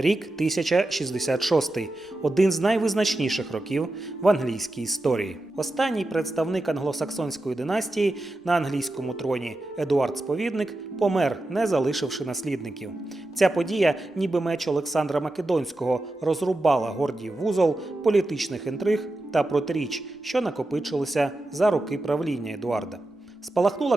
Рік 1066, один з найвизначніших років в англійській історії. Останній представник англосаксонської династії на англійському троні Едуард Сповідник помер, не залишивши наслідників. Ця подія, ніби меч Олександра Македонського, розрубала гордій вузол політичних інтриг та протиріч, що накопичилися за роки правління Едуарда. Спалахнула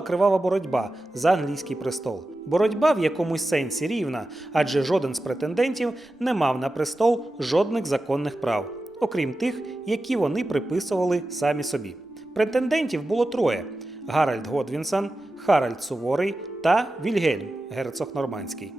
кривава боротьба за англійський престол. Боротьба в якомусь сенсі рівна, адже жоден з претендентів не мав на престол жодних законних прав, окрім тих, які вони приписували самі собі. Претендентів було троє: Гаральд Годвінсон, Харальд Суворий та Вільгельм, герцог Нормандський.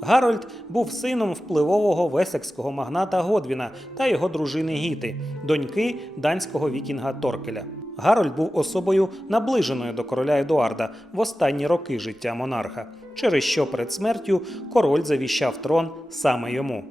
Гарольд був сином впливового весекського магната Годвіна та його дружини Гіти, доньки данського вікінга Торкеля. Гарольд був особою наближеною до короля Едуарда в останні роки життя монарха, через що перед смертю король завіщав трон саме йому.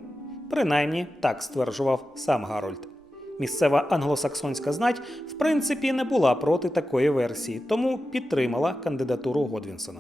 Принаймні так стверджував сам Гарольд. Місцева англосаксонська знать, в принципі, не була проти такої версії, тому підтримала кандидатуру Годвінсона.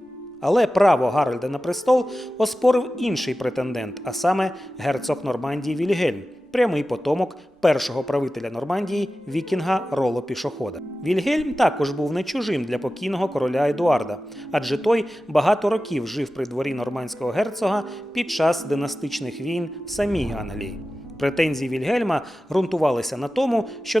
Але право Гарольда на престол оспорив інший претендент, а саме герцог Нормандії Вільгельм, прямий потомок першого правителя Нормандії Вікінга Роло Пішохода. Вільгельм також був не чужим для покійного короля Едуарда, адже той багато років жив при дворі нормандського герцога під час династичних війн в самій Англії. Претензії Вільгельма ґрунтувалися на тому, що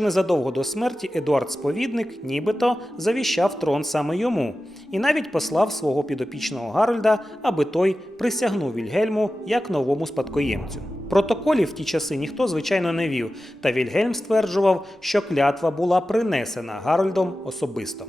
незадовго до смерті Едуард Сповідник нібито завіщав трон саме йому, і навіть послав свого підопічного Гарольда, аби той присягнув Вільгельму як новому спадкоємцю. Протоколів в ті часи ніхто, звичайно, не вів, та Вільгельм стверджував, що клятва була принесена Гарольдом особисто.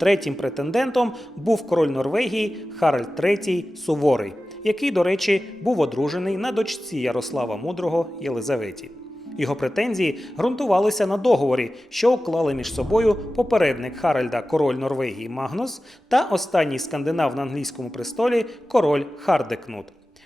Третім претендентом був король Норвегії Харальд III Суворий, який, до речі, був одружений на дочці Ярослава Мудрого Єлизаветі. Його претензії ґрунтувалися на договорі, що уклали між собою попередник Харальда король Норвегії Магнус та останній скандинав на англійському престолі король Хардекнут.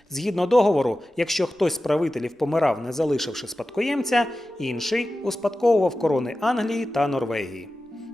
Згідно договору, якщо хтось з правителів помирав, не залишивши спадкоємця, інший успадковував корони Англії та Норвегії.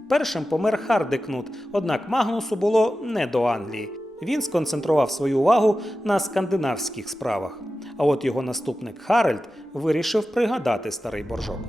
Першим помер Хардекнут, однак Магнусу було не до Англії. Він сконцентрував свою увагу на скандинавських справах. А от його наступник Харальд вирішив пригадати старий боржок.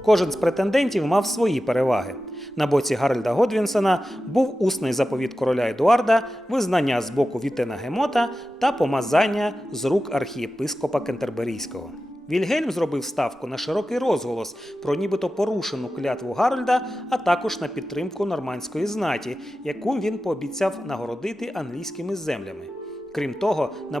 Кожен з претендентів мав свої переваги. На боці Гарольда Годвінсона був усний заповіт короля Едуарда, визнання з боку Вітена Гемота та помазання з рук архієпископа Кентерберійського. Вільгельм зробив ставку на широкий розголос про нібито порушену клятву Гарольда, а також на підтримку нормандської знаті, яку він пообіцяв нагородити англійськими землями. Крім того, на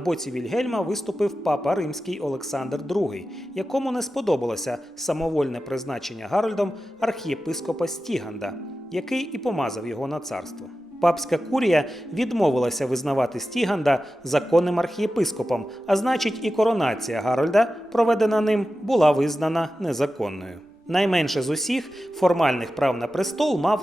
боці Вільгельма виступив папа римський Олександр II, якому не сподобалося самовольне призначення Гарольдом архієпископа Стіганда, який і помазав його на царство. Папська курія відмовилася визнавати Стіганда законним архієпископом, а значить, і коронація Гарольда, проведена ним, була визнана незаконною. Найменше з усіх формальних прав на престол мав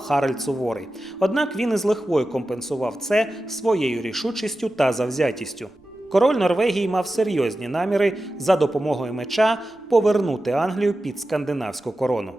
Харальд Суворий. Однак він із лихвою компенсував це своєю рішучістю та завзятістю. Король Норвегії мав серйозні наміри за допомогою меча повернути Англію під скандинавську корону.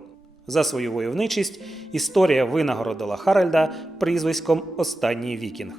За свою войовничість історія винагородила Харальда прізвиськом Останній Вікінг.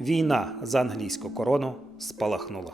Війна за англійську корону спалахнула.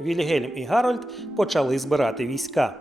Вільгельм і Гарольд почали збирати війська.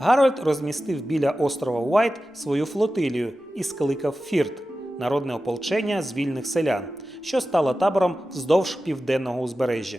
Гарольд розмістив біля острова Уайт свою флотилію і скликав Фірт народне ополчення з вільних селян, що стало табором вздовж південного узбережжя.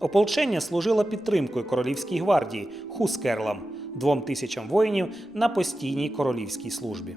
Ополчення служило підтримкою королівській гвардії Хускерлам, двом тисячам воїнів на постійній королівській службі.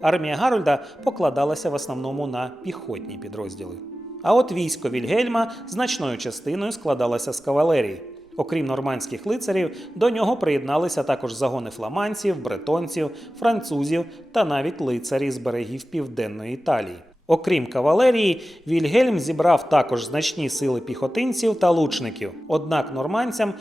Армія Гарольда покладалася в основному на піхотні підрозділи. А от військо Вільгельма значною частиною складалося з кавалерії. Окрім нормандських лицарів, до нього приєдналися також загони фламандців, бретонців, французів та навіть лицарі з берегів південної Італії. Окрім кавалерії, Вільгельм зібрав також значні сили піхотинців та лучників. Однак нормандцям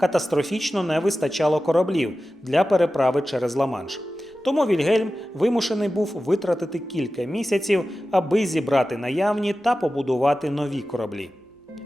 катастрофічно не вистачало кораблів для переправи через Ла-Манш. Тому Вільгельм вимушений був витратити кілька місяців, аби зібрати наявні та побудувати нові кораблі.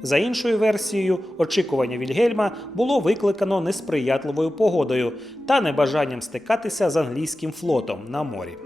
За іншою версією, очікування Вільгельма було викликано несприятливою погодою та небажанням стикатися з англійським флотом на морі.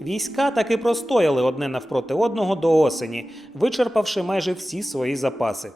Війська таки простояли одне навпроти одного до осені, вичерпавши майже всі свої запаси.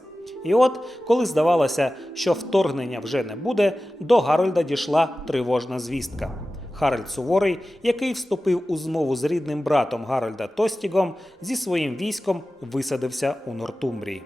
І от, коли здавалося, що вторгнення вже не буде, до Гарольда дійшла тривожна звістка. Харальд Суворий, який вступив у змову з рідним братом Гарольда Тостігом, зі своїм військом висадився у Нортумбрії.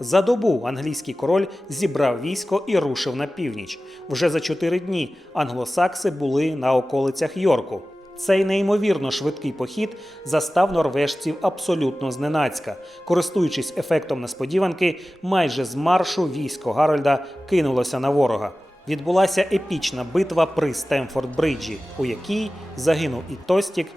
За добу англійський король зібрав військо і рушив на північ. Вже за чотири дні англосакси були на околицях Йорку. Цей неймовірно швидкий похід застав норвежців абсолютно зненацька. Користуючись ефектом несподіванки, майже з маршу військо Гарольда кинулося на ворога. Відбулася епічна битва при Стемфорд-Бриджі, у якій загинув і Тостік,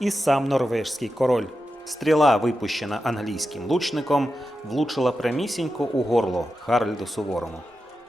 і сам норвежський король. Стріла, випущена англійським лучником, влучила прямісінько у горло Харальду Суворому.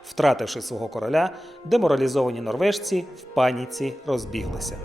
Втративши свого короля, деморалізовані норвежці в паніці розбіглися.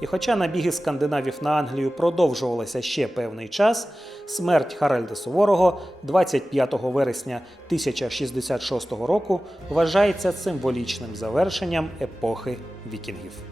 І хоча набіги скандинавів на Англію продовжувалися ще певний час, смерть Харальда Суворого 25 вересня 1066 року вважається символічним завершенням епохи вікінгів.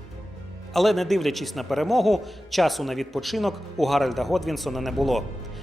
Але не дивлячись на перемогу, часу на відпочинок у Гаральда Годвінсона не було.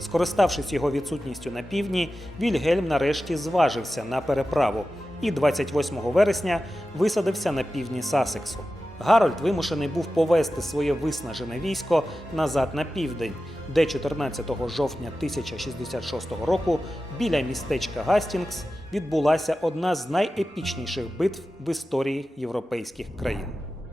Скориставшись його відсутністю на півдні, Вільгельм нарешті зважився на переправу і 28 вересня висадився на півдні Сасексу. Гарольд вимушений був повести своє виснажене військо назад на південь, де 14 жовтня 1066 року біля містечка Гастінгс відбулася одна з найепічніших битв в історії європейських країн.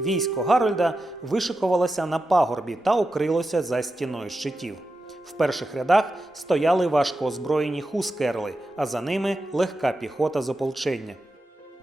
Військо Гарольда вишикувалося на пагорбі та укрилося за стіною щитів. В перших рядах стояли важко озброєні хускерли, а за ними легка піхота з ополчення.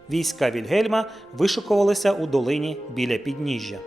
Війська Вільгельма вишикувалися у долині біля підніжжя.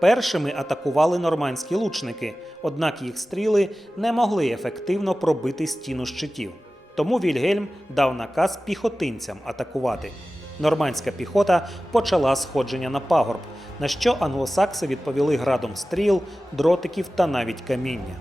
Першими атакували нормандські лучники, однак їх стріли не могли ефективно пробити стіну щитів. Тому Вільгельм дав наказ піхотинцям атакувати. Нормандська піхота почала сходження на пагорб, на що англосакси відповіли градом стріл, дротиків та навіть каміння.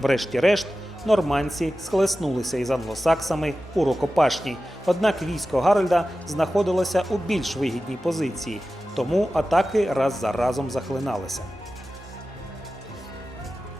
Врешті-решт, нормандці схлеснулися із англосаксами у рукопашній, однак військо Гарольда знаходилося у більш вигідній позиції, тому атаки раз за разом захлиналися.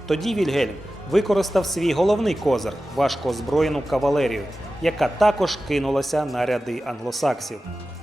Тоді Вільгельм використав свій головний козир важко озброєну кавалерію, яка також кинулася на ряди англосаксів.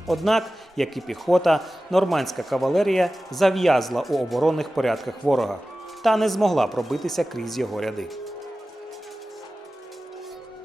Однак, як і піхота, нормандська кавалерія зав'язла у оборонних порядках ворога та не змогла пробитися крізь його ряди.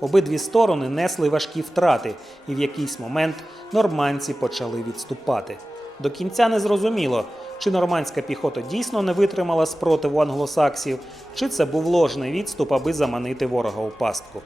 Обидві сторони несли важкі втрати, і в якийсь момент нормандці почали відступати. До кінця не зрозуміло, чи нормандська піхота дійсно не витримала спротиву англосаксів, чи це був ложний відступ, аби заманити ворога у пастку.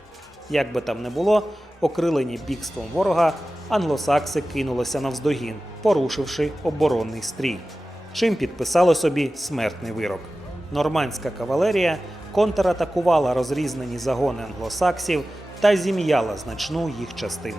Як би там не було, окрилені бігством ворога, англосакси кинулися навздогін, порушивши оборонний стрій, чим підписали собі смертний вирок. Нормандська кавалерія контратакувала розрізнені загони англосаксів та зім'яла значну їх частину.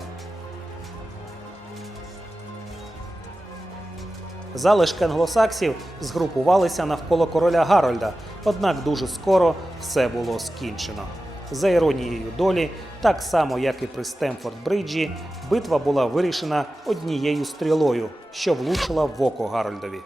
Залишки англосаксів згрупувалися навколо короля Гарольда, однак дуже скоро все було скінчено. За іронією долі, так само як і при Стемфорд-Бриджі, битва була вирішена однією стрілою, що влучила в око Гарольдові.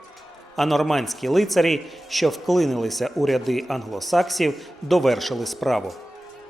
А нормандські лицарі, що вклинилися у ряди англосаксів, довершили справу.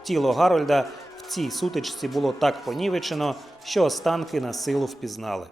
Тіло Гарольда в цій сутичці було так понівечено, що останки на силу впізнали.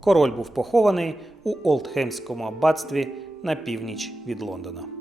Король був похований у Олдхемському аббатстві на північ від Лондона.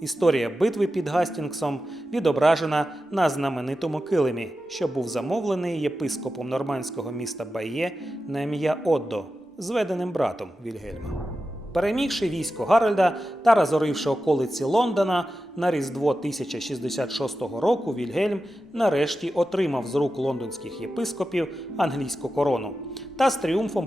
Історія битви під Гастінгсом відображена на знаменитому килимі, що був замовлений єпископом нормандського міста Байє на ім'я Оддо, зведеним братом Вільгельма. Перемігши військо Гарольда та розоривши околиці Лондона на Різдво 1066 року, Вільгельм нарешті отримав з рук лондонських єпископів англійську корону та з тріумфом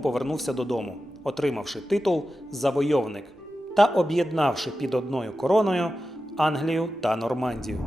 повернувся додому, отримавши титул Завойовник та об'єднавши під одною короною Англію та Нормандію.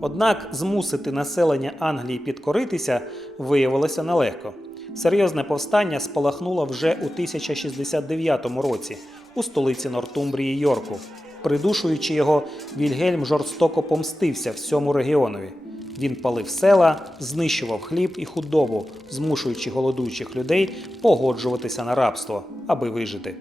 Однак змусити населення Англії підкоритися виявилося нелегко. Серйозне повстання спалахнуло вже у 1069 році у столиці Нортумбрії Йорку. Придушуючи його, Вільгельм жорстоко помстився всьому регіонові. Він палив села, знищував хліб і худобу, змушуючи голодуючих людей погоджуватися на рабство, аби вижити.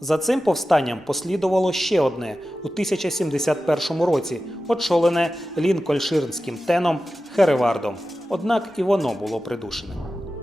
За цим повстанням послідувало ще одне у 1071 році, очолене лінкольширнським теном Херевардом. Однак і воно було придушене.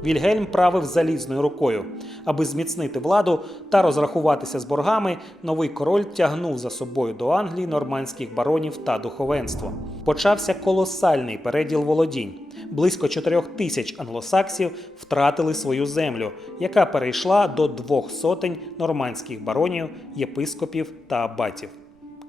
Вільгельм правив залізною рукою. Аби зміцнити владу та розрахуватися з боргами, новий король тягнув за собою до Англії нормандських баронів та духовенство. Почався колосальний переділ володінь. Близько чотирьох тисяч англосаксів втратили свою землю, яка перейшла до двох сотень нормандських баронів, єпископів та абатів.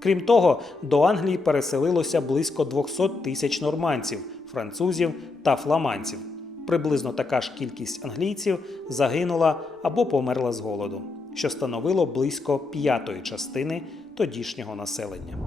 Крім того, до Англії переселилося близько 200 тисяч нормандців, французів та фламандців. Приблизно така ж кількість англійців загинула або померла з голоду, що становило близько п'ятої частини тодішнього населення.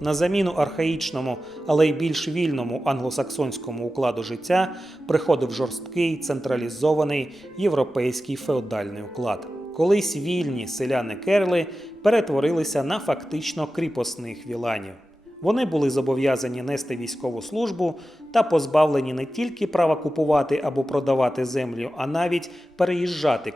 На заміну архаїчному, але й більш вільному англосаксонському укладу життя приходив жорсткий централізований європейський феодальний уклад. Колись вільні селяни Керли перетворилися на фактично кріпосних віланів. Вони були зобов'язані нести військову службу та позбавлені не тільки права купувати або продавати землю, а навіть переїжджати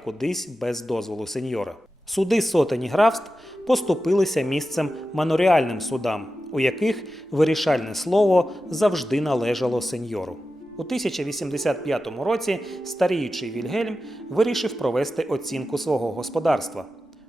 кудись без дозволу сеньора. Суди сотені графств поступилися місцем маноріальним судам, у яких вирішальне слово завжди належало сеньору. У 1085 році старіючий Вільгельм вирішив провести оцінку свого господарства,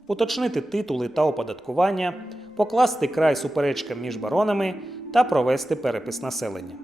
уточнити титули та оподаткування, покласти край суперечкам між баронами та провести перепис населення.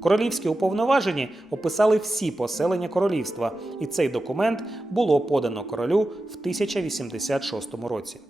Королівські уповноважені описали всі поселення королівства, і цей документ було подано королю в 1086 році.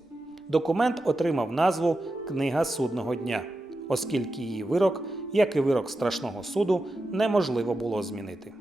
Документ отримав назву Книга судного дня, оскільки її вирок, як і вирок страшного суду, неможливо було змінити.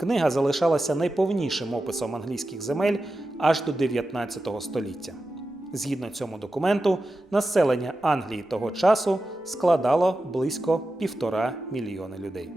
Книга залишалася найповнішим описом англійських земель аж до 19 століття. Згідно цьому документу, населення Англії того часу складало близько півтора мільйони людей.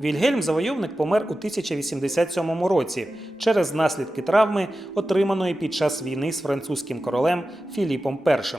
Вільгельм Завойовник помер у 1087 році через наслідки травми, отриманої під час війни з французьким королем Філіпом І,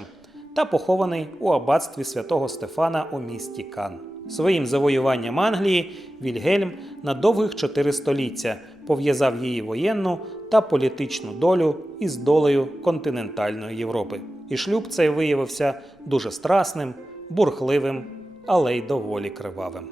та похований у аббатстві святого Стефана у місті Кан. Своїм завоюванням Англії Вільгельм на довгих чотири століття пов'язав її воєнну та політичну долю із долею континентальної Європи. І шлюб цей виявився дуже страсним, бурхливим, але й доволі кривавим.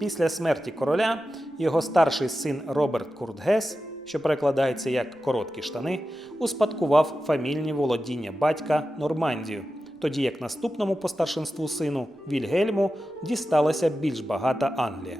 Після смерті короля його старший син Роберт Куртгес, що перекладається як короткі штани, успадкував фамільні володіння батька Нормандію, тоді як наступному по старшинству сину Вільгельму дісталася більш багата Англія.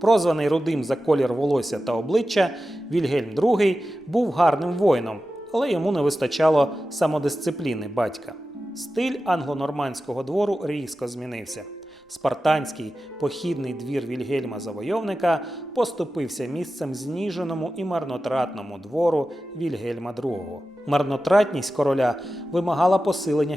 Прозваний рудим за колір волосся та обличчя, Вільгельм II був гарним воїном, але йому не вистачало самодисципліни батька. Стиль англо-нормандського двору різко змінився. Спартанський похідний двір Вільгельма Завойовника поступився місцем зніженому і марнотратному двору Вільгельма II. Марнотратність короля вимагала посилення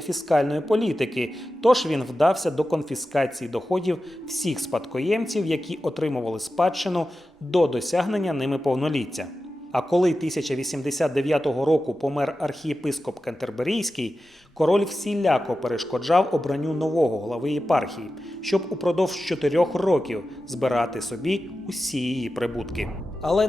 фіскальної політики, тож він вдався до конфіскації доходів всіх спадкоємців, які отримували спадщину до досягнення ними повноліття. А коли 1089 року помер архієпископ Кентерберійський, король всіляко перешкоджав обранню нового глави єпархії, щоб упродовж чотирьох років збирати собі усі її прибутки. Але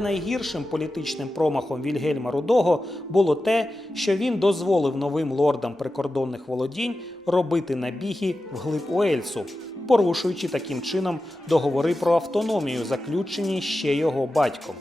найгіршим політичним промахом Вільгельма Рудого було те, що він дозволив новим лордам прикордонних володінь робити набіги вглиб Уельсу, порушуючи таким чином договори про автономію, заключені ще його батьком.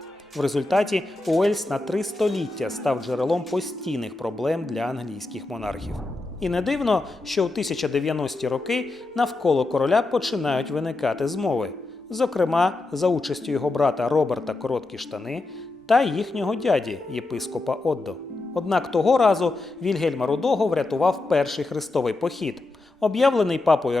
В результаті Уельс на три століття став джерелом постійних проблем для англійських монархів. І не дивно, що у 1090-ті роки навколо короля починають виникати змови, зокрема за участю його брата Роберта Короткі штани та їхнього дяді, єпископа Оддо. Однак того разу Вільгельма Рудого врятував перший хрестовий похід, об'явлений папою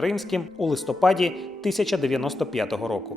римським у листопаді 1095 року.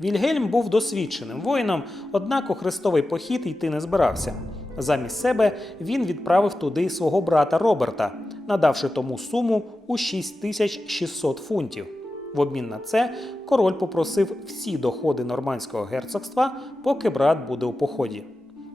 Вільгельм був досвідченим воїном, однак у хрестовий похід йти не збирався. Замість себе він відправив туди свого брата Роберта, надавши тому суму у 6600 фунтів. В обмін на це король попросив всі доходи нормандського герцогства, поки брат буде у поході.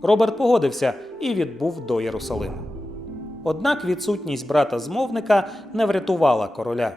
Роберт погодився і відбув до Єрусалиму. Однак відсутність брата змовника не врятувала короля.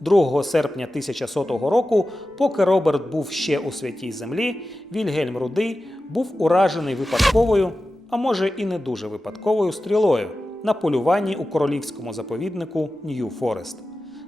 2 серпня 1100 року, поки Роберт був ще у святій землі, Вільгельм Рудий був уражений випадковою, а може і не дуже випадковою стрілою на полюванні у королівському заповіднику Нью Форест.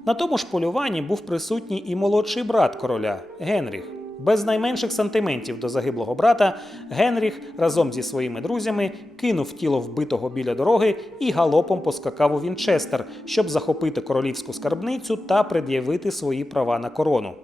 На тому ж полюванні був присутній і молодший брат короля Генріх. Без найменших сантиментів до загиблого брата Генріх разом зі своїми друзями кинув тіло вбитого біля дороги і галопом поскакав у Вінчестер, щоб захопити королівську скарбницю та пред'явити свої права на корону.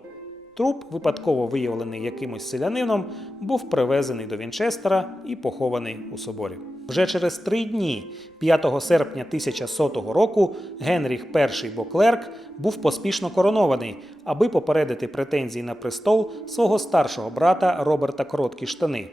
Труп, випадково виявлений якимось селянином, був привезений до Вінчестера і похований у соборі. Вже через три дні, 5 серпня 1100 року, Генріх І Боклерк був поспішно коронований, аби попередити претензії на престол свого старшого брата Роберта Короткі Штани,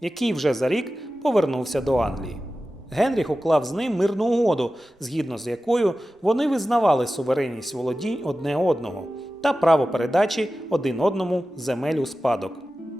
який вже за рік повернувся до Англії. Генріх уклав з ним мирну угоду, згідно з якою вони визнавали суверенність володінь одне одного та право передачі один одному земель у спадок.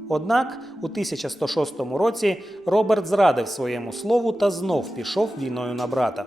Однак у 1106 році Роберт зрадив своєму слову та знов пішов війною на брата,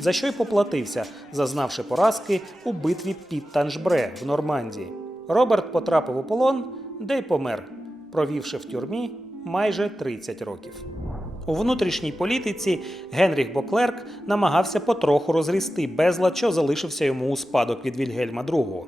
за що й поплатився, зазнавши поразки у битві під Танжбре в Нормандії. Роберт потрапив у полон, де й помер, провівши в тюрмі майже 30 років. У внутрішній політиці Генріх Боклерк намагався потроху розрісти безлад, що залишився йому у спадок від Вільгельма II.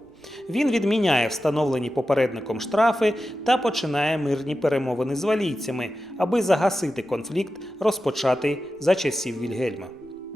Він відміняє встановлені попередником штрафи та починає мирні перемовини з валійцями, аби загасити конфлікт, розпочатий за часів Вільгельма.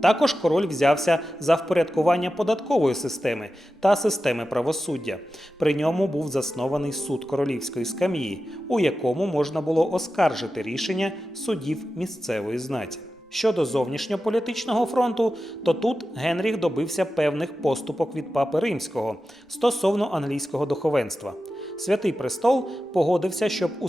Також король взявся за впорядкування податкової системи та системи правосуддя. При ньому був заснований суд королівської скам'ї, у якому можна було оскаржити рішення судів місцевої знаті. Щодо зовнішньополітичного фронту, то тут Генріх добився певних поступок від папи римського стосовно англійського духовенства. Святий престол погодився, щоб у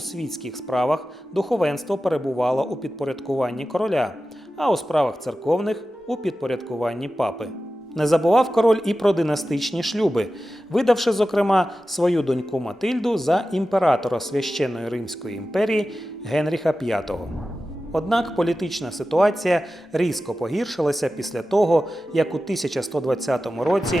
світських справах духовенство перебувало у підпорядкуванні короля, а у справах церковних у підпорядкуванні папи. Не забував король і про династичні шлюби, видавши, зокрема, свою доньку Матильду за імператора священної Римської імперії Генріха V. Однак політична ситуація різко погіршилася після того, як у 1120 році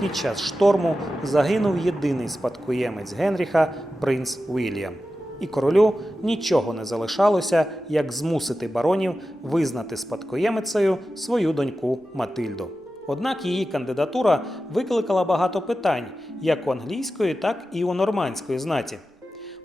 під час шторму загинув єдиний спадкоємець Генріха принц Уільям. І королю нічого не залишалося, як змусити баронів визнати спадкоємицею свою доньку Матильду. Однак її кандидатура викликала багато питань як у англійської, так і у нормандської знаті.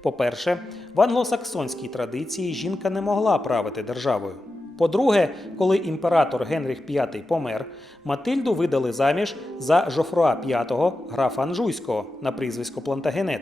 По-перше, в англосаксонській традиції жінка не могла правити державою. По-друге, коли імператор Генріх V помер, Матильду видали заміж за Жофруа V, графа Анжуйського на прізвисько Плантагенет.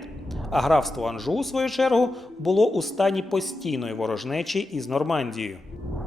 А графство Анжу, у свою чергу, було у стані постійної ворожнечі із Нормандією.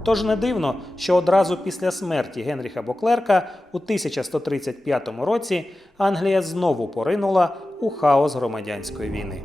Тож не дивно, що одразу після смерті Генріха Боклерка у 1135 році Англія знову поринула у хаос громадянської війни.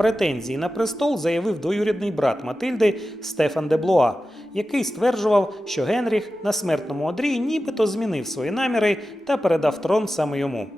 Претензії на престол заявив двоюрідний брат Матильди Стефан де Блуа, який стверджував, що Генріх на смертному одрі нібито змінив свої наміри та передав трон саме йому.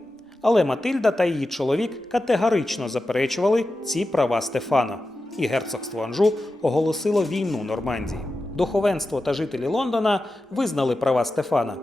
Але Матильда та її чоловік категорично заперечували ці права Стефана, і герцогство Анжу оголосило війну Нормандії. Духовенство та жителі Лондона визнали права Стефана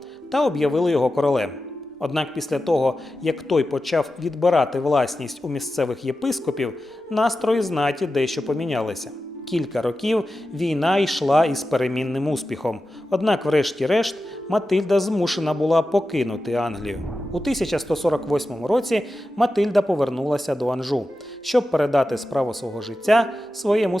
та об'явили його королем. Однак після того, як той почав відбирати власність у місцевих єпископів, настрої знаті дещо помінялися. Кілька років війна йшла із перемінним успіхом. Однак, врешті-решт, Матильда змушена була покинути Англію. У 1148 році Матильда повернулася до Анжу, щоб передати справу свого життя своєму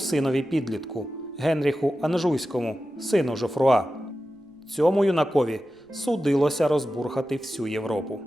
синові підлітку Генріху Анжуйському, сину Жофруа. Цьому юнакові судилося розбурхати всю Європу.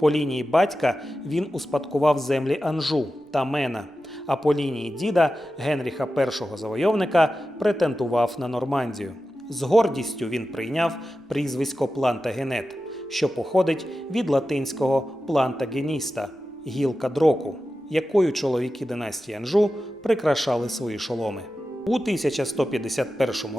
По лінії батька він успадкував землі Анжу та Мена, а по лінії діда Генріха І завойовника претендував на Нормандію. З гордістю він прийняв прізвисько Плантагенет, що походить від латинського плантагеніста гілка дроку, якою чоловіки династії Анжу прикрашали свої шоломи. У 1151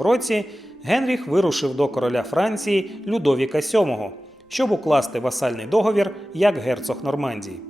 році Генріх вирушив до короля Франції Людовіка VII, щоб укласти васальний договір як герцог Нормандії.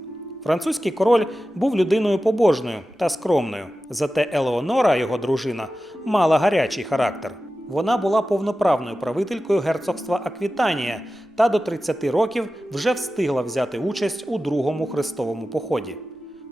Французький король був людиною побожною та скромною, зате Елеонора, його дружина, мала гарячий характер. Вона була повноправною правителькою герцогства Аквітанія та до 30 років вже встигла взяти участь у другому хрестовому поході.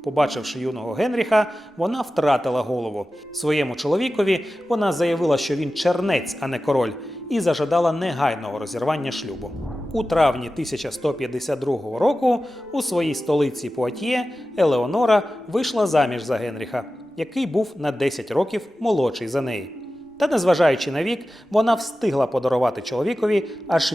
Побачивши юного Генріха, вона втратила голову. Своєму чоловікові вона заявила, що він чернець, а не король, і зажадала негайного розірвання шлюбу. У травні 1152 року у своїй столиці Пуатьє Елеонора вийшла заміж за Генріха, який був на 10 років молодший за неї. Та, незважаючи на вік, вона встигла подарувати чоловікові аж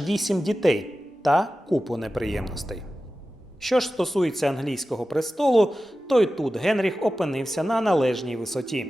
вісім дітей та купу неприємностей. Що ж стосується англійського престолу, то й тут Генріх опинився на належній висоті.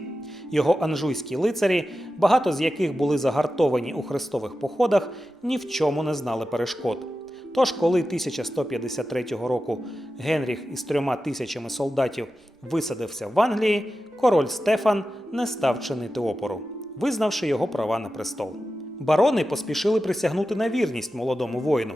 Його анжуйські лицарі, багато з яких були загартовані у хрестових походах, ні в чому не знали перешкод. Тож, коли 1153 року Генріх із трьома тисячами солдатів висадився в Англії, король Стефан не став чинити опору, визнавши його права на престол. Барони поспішили присягнути на вірність молодому воїну,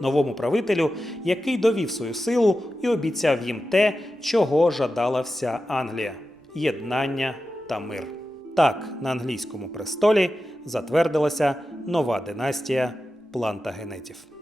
новому правителю, який довів свою силу і обіцяв їм те, чого жадала вся Англія єднання та мир. Так на англійському престолі затвердилася нова династія плантагенетів.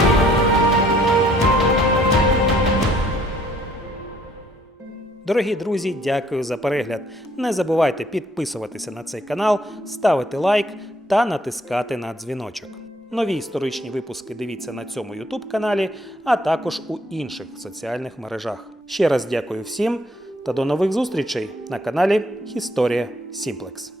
Дорогі друзі, дякую за перегляд. Не забувайте підписуватися на цей канал, ставити лайк та натискати на дзвіночок. Нові історичні випуски дивіться на цьому YouTube каналі, а також у інших соціальних мережах. Ще раз дякую всім та до нових зустрічей на каналі Історія Сімплекс.